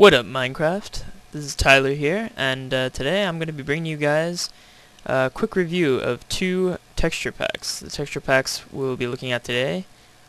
What up, Minecraft? This is Tyler here, and uh, today I'm going to be bringing you guys a quick review of two texture packs. The texture packs we'll be looking at today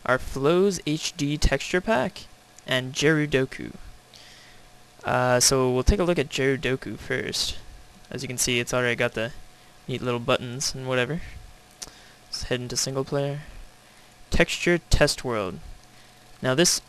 are Flows HD Texture Pack and Gerudoku. Uh, so we'll take a look at Gerudoku first. As you can see, it's already got the neat little buttons and whatever. Let's head into single player. Texture Test World. Now this...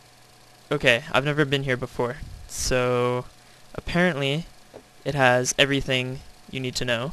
Okay, I've never been here before. So, apparently, it has everything you need to know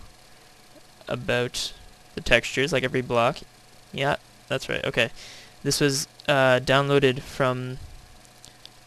about the textures, like every block. Yeah, that's right, okay. This was uh, downloaded from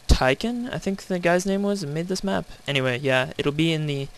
Tyken, I think the guy's name was, and made this map. Anyway, yeah, it'll be in the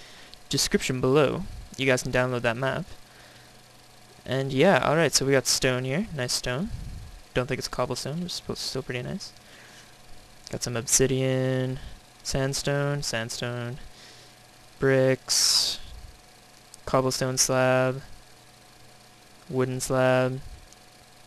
description below. You guys can download that map. And yeah, alright, so we got stone here. Nice stone. Don't think it's cobblestone, it's still pretty nice. Got some obsidian, sandstone, sandstone, bricks, cobblestone slab, wooden slab,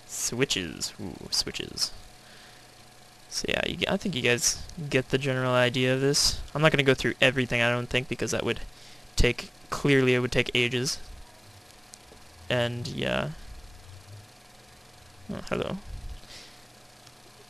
switches. Ooh, switches. So yeah, you, I think you guys get the general idea of this. I'm not going to go through everything, I don't think, because that would take, clearly it would take ages. And yeah. Oh, hello.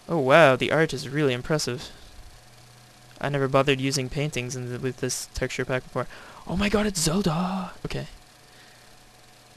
Oh wow, the art is really impressive. I never bothered using paintings the, with this texture pack before. Oh my god, it's Zelda! Okay.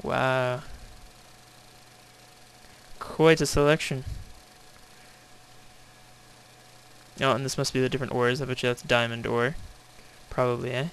Wow. Quite a selection. Oh, and this must be the different ores. I bet you that's diamond ore. Probably, eh?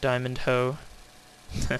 Diamond hoe.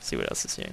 See what else is here.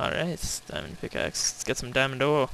Alright, diamond pickaxe. Let's get some diamond ore.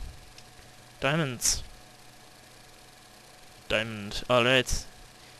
Diamonds. Diamond. Alright.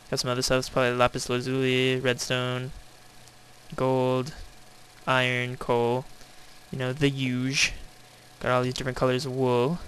Got some other stuff. Probably lapis lazuli, redstone, gold, iron, coal. You know, the huge. Got all these different colors of wool.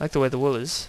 I like the way the wool is.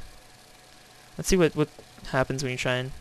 Let's see what, what happens when you try and...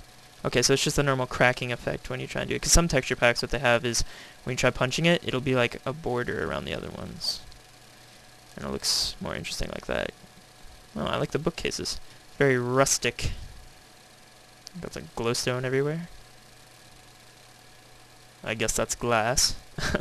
Okay, so it's just the normal cracking effect when you try and do it. Because some texture packs, what they have is, when you try punching it, it'll be like a border around the other ones. And it looks more interesting like that. Oh, I like the bookcases. Very rustic. Got some glowstone everywhere. I guess that's glass.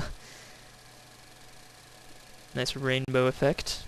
nice rainbow effect.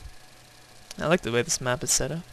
I like the way this map is set up.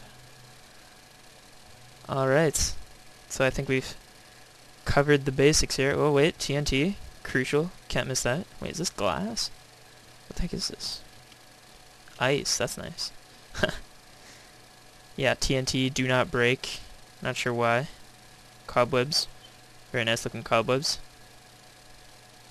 Alright. So I think we've covered the basics here. Oh wait, TNT. Crucial. Can't miss that. Wait, is this glass? What the heck is this? Ice, that's nice. yeah, TNT, do not break. Not sure why. Cobwebs. Very nice looking cobwebs.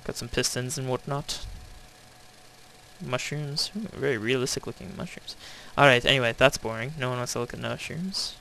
Got some pistons and whatnot. Mushrooms. Ooh, very realistic looking mushrooms. Alright, anyway, that's boring. No one wants to look at mushrooms.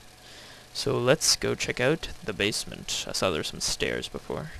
So let's go check out the basement. I saw there were some stairs before.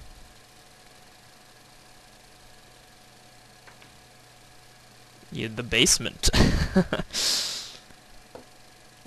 Yeah, the basement.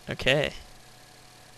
okay.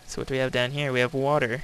So what do we have down here? We have water.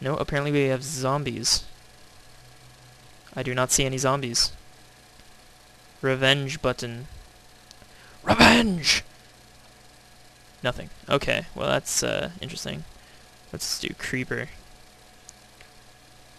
No, apparently we have zombies. I do not see any zombies. Revenge button. Revenge! Nothing. Okay, well that's uh, interesting. Let's do creeper.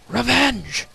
Revenge!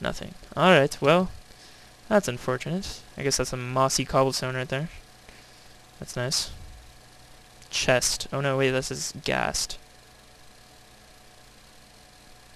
Nothing. Alright, well, that's unfortunate. I guess that's a mossy cobblestone right there. That's nice. Chest. Oh no, wait, this is ghast.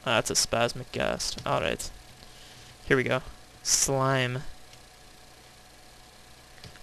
Ah, that's a spasmic ghast. Alright. Here we go. Slime.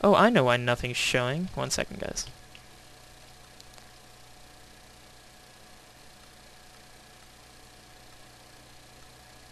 Oh, I know why nothing's showing. One second, guys.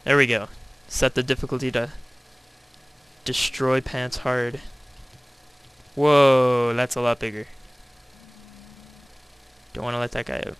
There we go. Set the difficulty to Destroy pants hard. Whoa, that's a lot bigger. Don't want to let that guy out.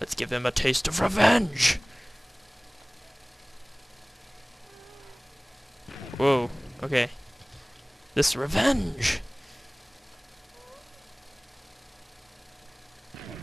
Let's give him a taste of revenge! Whoa, okay. This revenge!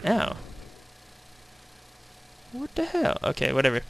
Ow. What the hell? Okay, whatever.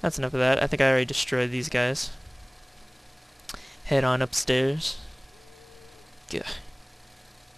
That's enough of that. I think I already destroyed these guys head on upstairs. Gah.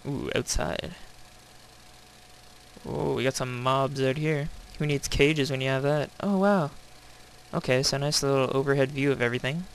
Ooh, outside. Oh, we got some mobs out here. Who needs cages when you have that? Oh, wow. Okay, so nice little overhead view of everything.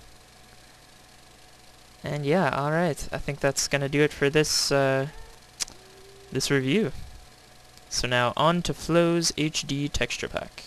And yeah, alright. I think that's gonna do it for this, uh, this review. So now on to Flow's HD Texture Pack.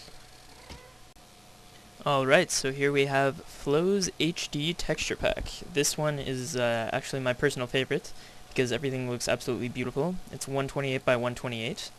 Alright, so here we have Flow's HD Texture Pack. This one is uh, actually my personal favorite because everything looks absolutely beautiful. It's 128 by 128,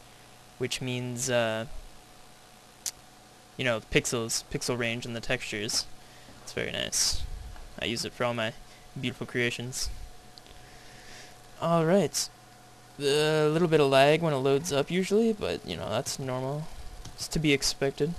which means, uh, you know, pixels, pixel range and the textures. It's very nice. I use it for all my beautiful creations. Alright. A little bit of lag when it loads up usually, but, you know, that's normal. It's to be expected.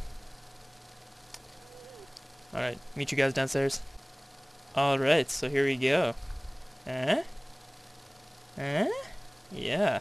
Alright, meet you guys downstairs. Alright, so here we go. Eh? Eh? Yeah.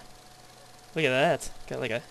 Look at that. Got like a,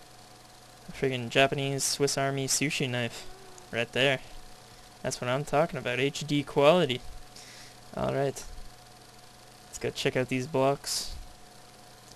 a friggin' Japanese Swiss Army sushi knife. Right there. That's what I'm talking about. HD quality. Alright. Go check out these blocks.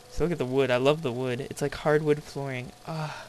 So look at the wood. I love the wood. It's like hardwood flooring. Ah.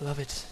Love it.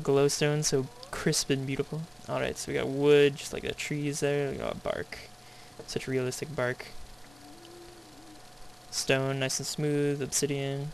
Glowstone, so crisp and beautiful. Alright, so we got wood, just like the trees there. We got bark. Such realistic bark. Stone, nice and smooth. Obsidian.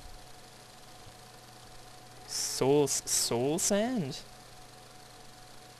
Soul, soul sand?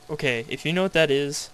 Okay, if you know what that is,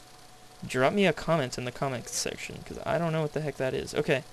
drop me a comment in the comments section, because I don't know what the heck that is. Okay,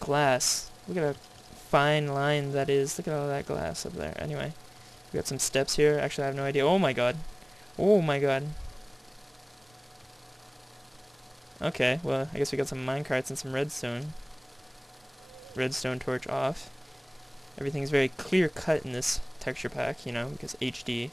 glass. Look at how fine line that is. Look at all that glass up there. Anyway, we got some steps here. Actually, I have no idea. Oh my god. Oh my god. Okay, well, I guess we got some minecarts and some redstone. Redstone torch off. Everything's very clear cut in this texture pack, you know, because HD.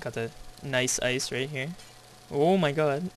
Got the nice ice right here. Oh my god.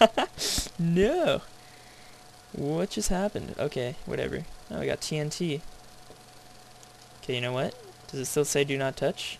no! What just happened? Okay, whatever. Oh, we got TNT. Okay, you know what? Does it still say do not touch?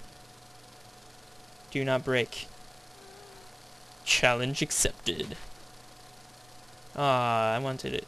Do not break. Challenge accepted. Ah, I wanted it.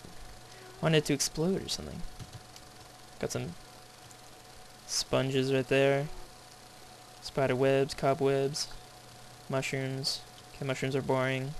Wanted it to explode or something. Got some sponges right there. Spider webs, cobwebs, mushrooms. Okay, mushrooms are boring.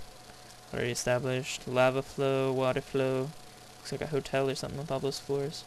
Already established. Lava flow, water flow. Looks like a hotel or something with all those floors.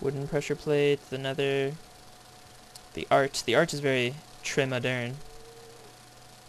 Wooden pressure plate, the nether. The art. The art is very très moderne.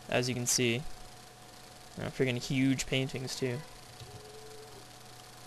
As you can see. Uh, freaking huge paintings too.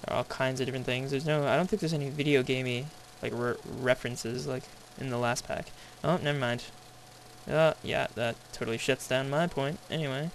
There are all kinds of different things. There's no, I don't think there's any video gamey like re references like in the last pack. Oh, never mind. Uh, yeah, that totally shuts down my point. Anyway.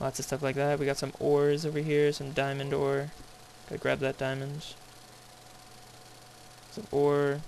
Lots of stuff like that. We got some ores over here, some diamond ore. Gotta grab that diamond. Some ore.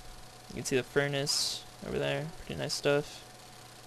You can see the furnace over there. Pretty nice stuff.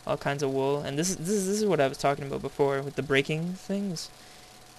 All kinds of wool. And this is, this is, this is what I was talking about before with the breaking things.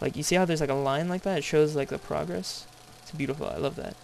Like, you see how there's like a line like that? It shows like the progress. It's beautiful. I love that.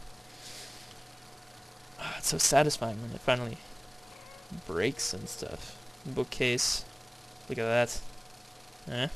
Oh, it's so satisfying when it finally breaks and stuff. Bookcase. Look at that. Eh?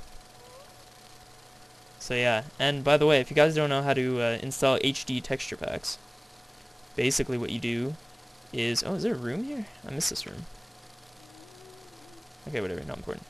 So yeah, and by the way, if you guys don't know how to uh, install HD texture packs, basically what you do is... Oh, is there a room here? I missed this room. Okay, whatever, not important.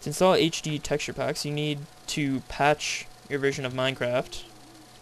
To install HD texture packs, you need to patch your version of Minecraft.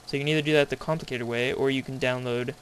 So you can either do that the complicated way, or you can download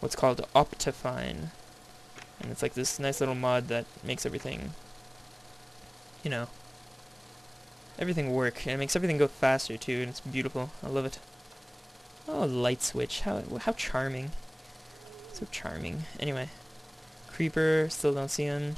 what's called Optifine. And it's like this nice little mod that makes everything, you know, everything work. And it makes everything go faster too, and it's beautiful. I love it. Oh, light switch. How, how charming. So charming. Anyway. Creeper, still don't see him.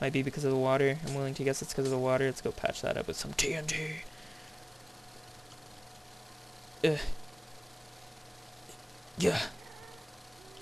Might be because of the water. I'm willing to guess it's because of the water. Let's go patch that up with some TNT. Ugh. Yeah.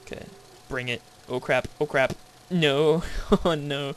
Okay. Bring it. Oh crap. Oh crap. No. oh no.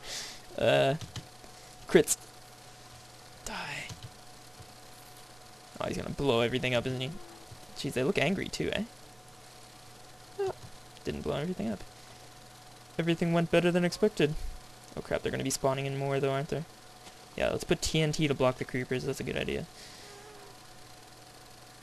Uh. Crits. Die. Oh, he's gonna blow everything up, isn't he? Jeez, they look angry too, eh? Oh, didn't blow everything up. Everything went better than expected. Oh crap, they're gonna be spawning in more though, aren't they? Yeah, let's put TNT to block the creepers. That's a good idea.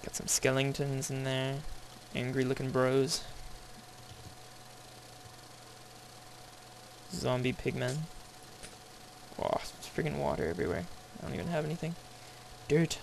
Got some skeletons in there. Angry looking bros. Zombie pigmen. Wow, it's freaking water everywhere. I don't even have anything. Dirt.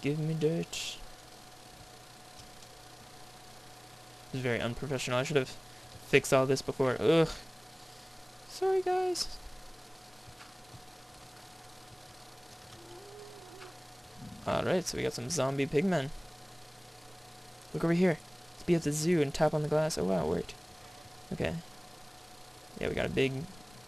Give me dirt. This is very unprofessional. I should have fixed all this before. Ugh. Sorry, guys. Alright, so we got some zombie pigmen. Look over here. Let's be at the zoo and tap on the glass. Oh wow, it worked. Okay. Yeah, we got a big,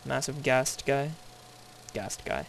massive ghast guy. Ghast guy.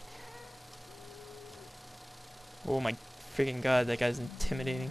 Oh my freaking god, that guy's intimidating.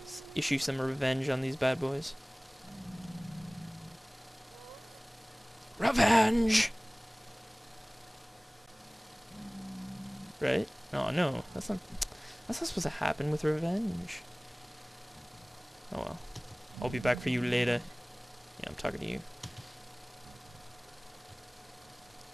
Let's issue some revenge on these bad boys. Revenge! Right? Oh no, that's not that's not supposed to happen with revenge. Oh well. I'll be back for you later. Yeah, I'm talking to you.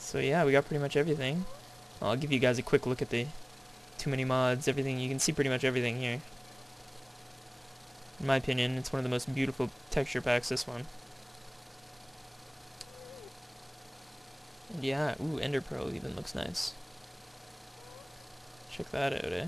So yeah, we got pretty much everything. I'll give you guys a quick look at the too many mods, everything. You can see pretty much everything here. In my opinion, it's one of the most beautiful texture packs, this one. And yeah, ooh, Ender Pearl even looks nice. Check that out, eh?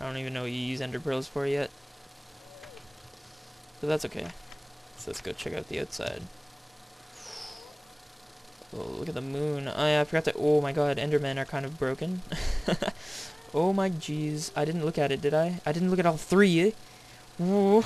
I don't even know what you use Ender Pearls for yet. But that's okay. So let's go check out the outside. Oh, look at the moon. Oh yeah, I forgot to- oh my god, Endermen are kind of broken. oh my jeez. I didn't look at it, did I? I didn't look at all three? Look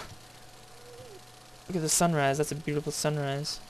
at the sunrise, that's a beautiful sunrise.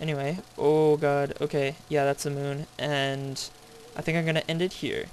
Anyway, oh god, okay, yeah, that's the moon, and I think I'm gonna end it here.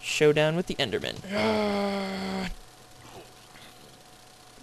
Showdown with the Enderman.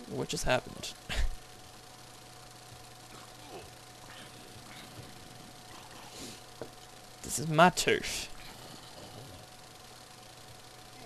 what just happened? This is my turf.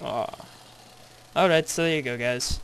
Ah. Alright, so there you go, guys.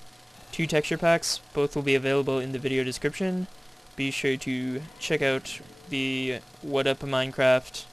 Two texture packs. Both will be available in the video description. Be sure to check out the What Up Minecraft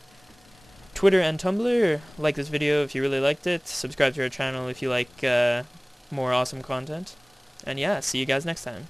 Twitter and Tumblr. Like this video if you really liked it. Subscribe to our channel if you like uh, more awesome content. And yeah, see you guys next time.